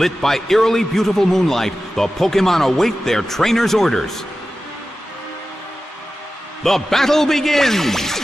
Lit by eerily beautiful moonlight, the Pokemon await their trainer's orders. The battle begins!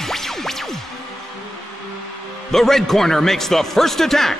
The red corner makes the first attack.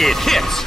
It hits.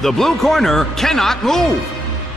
The blue corner cannot move.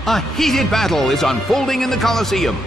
A heated battle is unfolding in the Colosseum.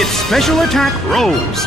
Its special attack rose.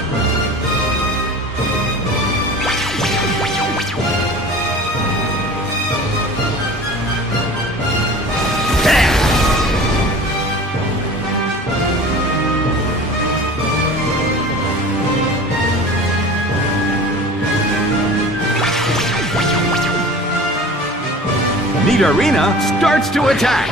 Nidorina starts to attack.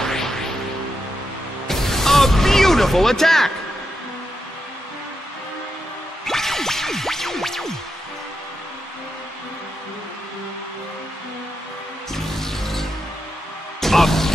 A beautiful attack!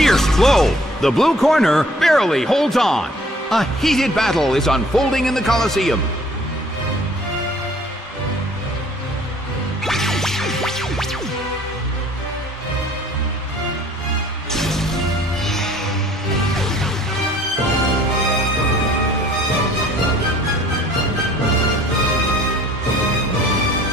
Fierce blow! The blue corner barely holds on. A heated battle is unfolding in the Colosseum.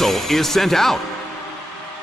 Is sent out.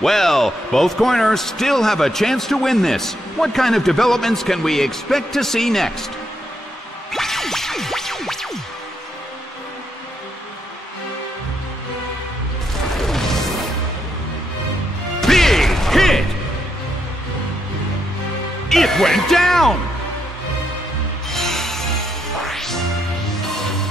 Well, both corners still have a chance to win this. What kind of developments can we expect to see next? Big hit! It went down!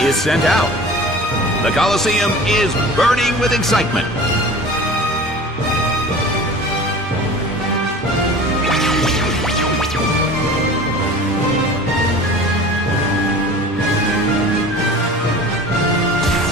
Is sent out. The Colosseum is burning with excitement.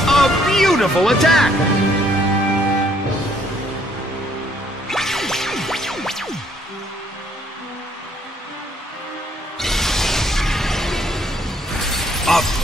A beautiful attack!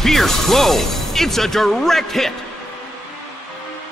Fierce blow! It's a direct hit!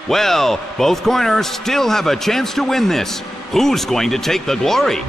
Well, both corners still have a chance to win this. Who's going to take the glory?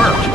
Hurt!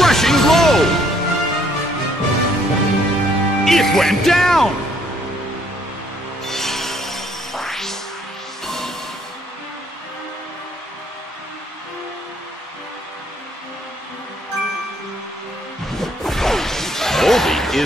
Rushing blow! It went down!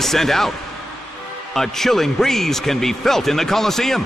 Sent out. A chilling breeze can be felt in the Colosseum.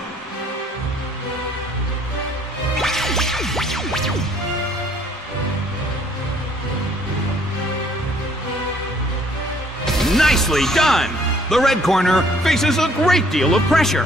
Nicely done! The red corner faces a great deal of pressure.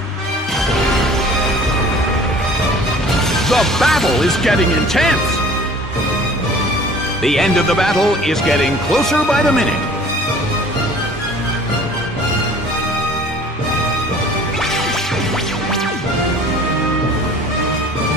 The battle is getting intense. The end of the battle is getting closer by the minute.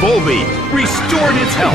Volbeat restored its health.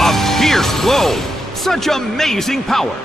A fierce blow! Such amazing power!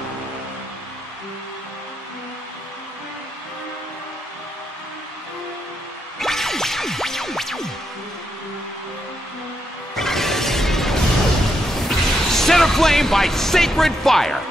Set aflame by sacred fire!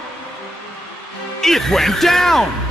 It went down!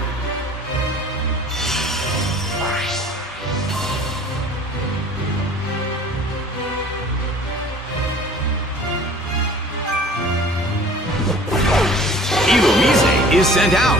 Is sent out.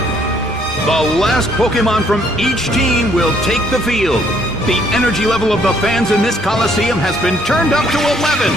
The last Pokemon from each team will take the field. The energy level of the fans in this Coliseum has been turned up to 11.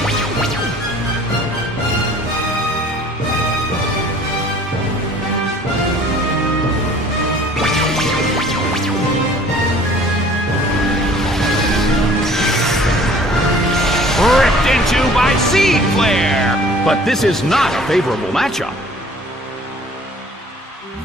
Ripped into by Seed Flare! But this is not a favorable matchup.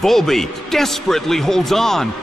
Volbeat desperately holds on.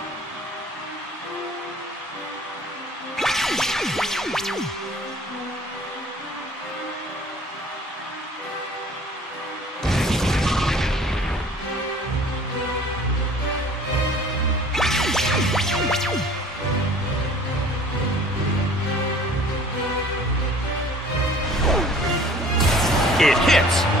It hits.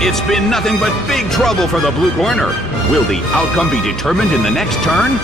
It's been nothing but big trouble for the blue corner. Will the outcome be determined in the next turn?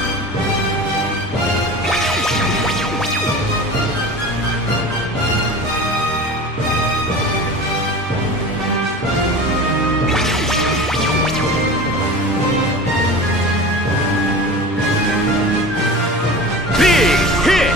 Big hit!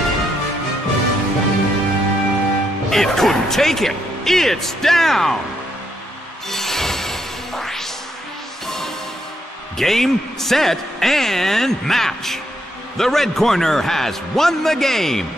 It couldn't take it. It's down. Game, set, and match. The red corner has won the game.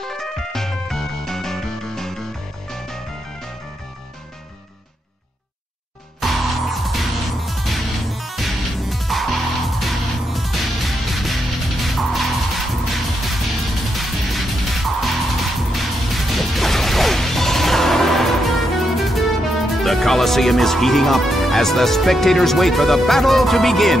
Colosseum is heating up as the spectators wait for the battle to begin.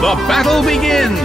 The battle begins!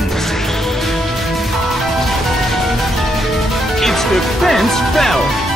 Its defense fell.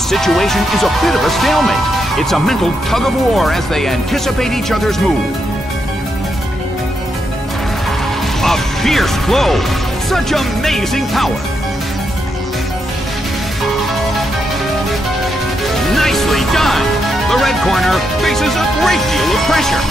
The situation is a bit of a stalemate. It's a mental tug of war as they anticipate each other's move. A fierce blow! Such amazing power! Nicely done! The red corner faces a great deal of pressure.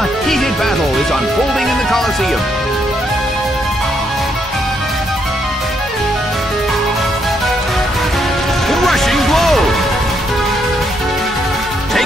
A heated battle is unfolding in the Colosseum.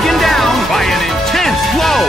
Taken down by an intense blow!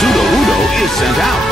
Sudowoodo is sent out.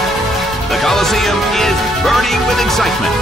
The Colosseum is burning with excitement.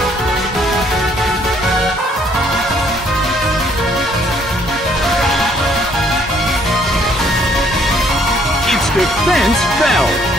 Its defense fell.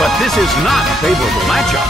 But this is not a favorable matchup.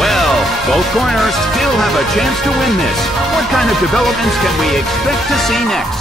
Well, both corners still have a chance to win this. What kind of developments can we expect to see next?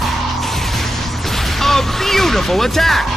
A beautiful attack!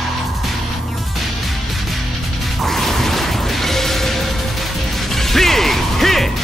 Big hit!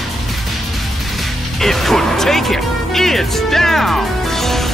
It couldn't take it! It's down!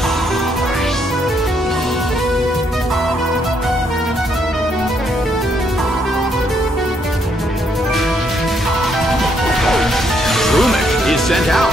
Sent out.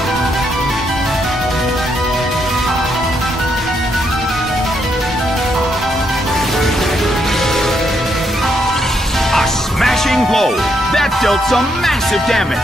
A smashing blow! That dealt some massive damage!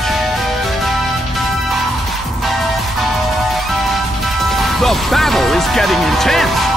The battle is getting intense!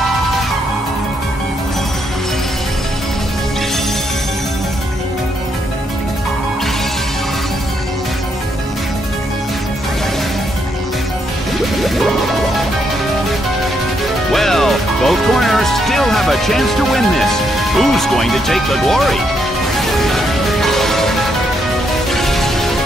A chance to win this. Who's going to take the glory?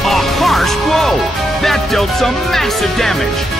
A harsh blow! That dealt some massive damage!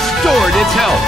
Restored its health.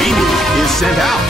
Meanie is sent out.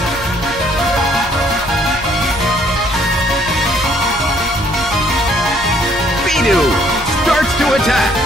Bidoof starts to attack.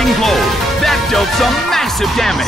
Smashing blow. That dealt some massive damage.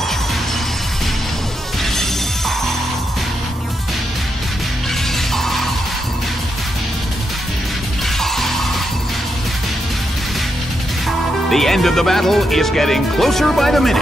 The end of the battle is getting closer by the minute.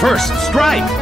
First strike.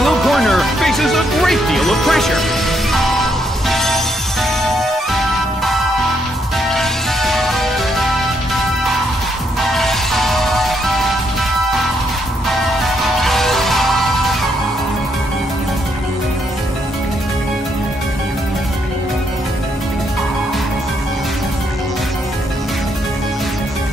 Blue corner faces a great deal of pressure.